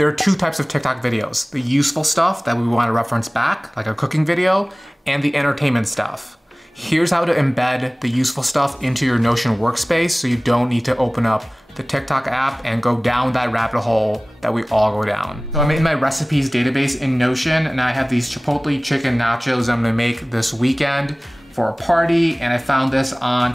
there are two types of TikTok videos. The useful stuff that we want to reference back, like a cooking video, and the entertainment stuff. Here's how to embed the useful stuff into your Notion workspace so you don't need to open up the TikTok app and go down that rabbit hole that we all go down. So I'm in my recipes database in Notion and I have these Chipotle chicken nachos I'm gonna make this weekend for a party and I found this on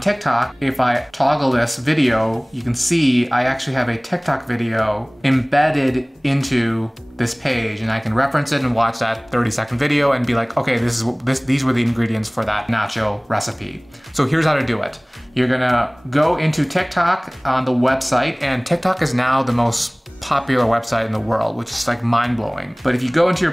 TikTok. If I toggle this video, you can see I actually have a TikTok video embedded into this page and I can reference it and watch that 30 second video and be like, okay, this is this these were the ingredients for that nacho recipe. So here's how to do it. You're gonna go into TikTok on the website and TikTok is now the most popular website in the world, which is like mind blowing. But if you go into your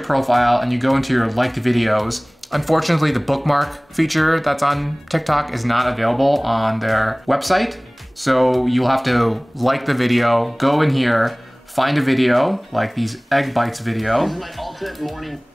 profile and you go into your liked videos, Unfortunately, the bookmark feature that's on TikTok is not available on their website. So you'll have to like the video, go in here, find a video, like these egg bites video.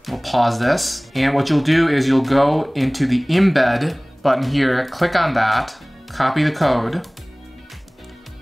We'll pause this. And what you'll do is you'll go into the embed button here, click on that, copy the code,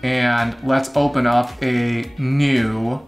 and let's open up a new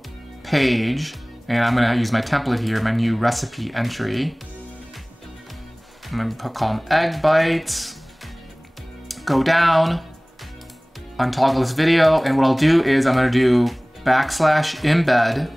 page. And I'm gonna use my template here, my new recipe entry. I'm gonna put, call them egg bites. Go down, untoggle this video, and what I'll do is I'm gonna do backslash embed,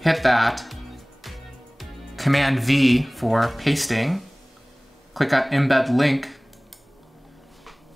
hit that, Command V for pasting, click on embed link,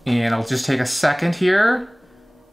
and I'll just take a second here,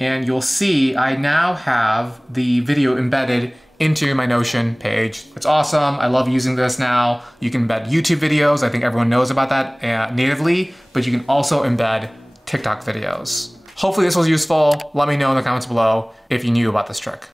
and you'll see I now have the video embedded into my Notion page. It's awesome. I love using this now. You can embed YouTube videos. I think everyone knows about that uh, natively, but you can also embed TikTok videos. Hopefully this was useful. Let me know in the comments below if you knew about this trick.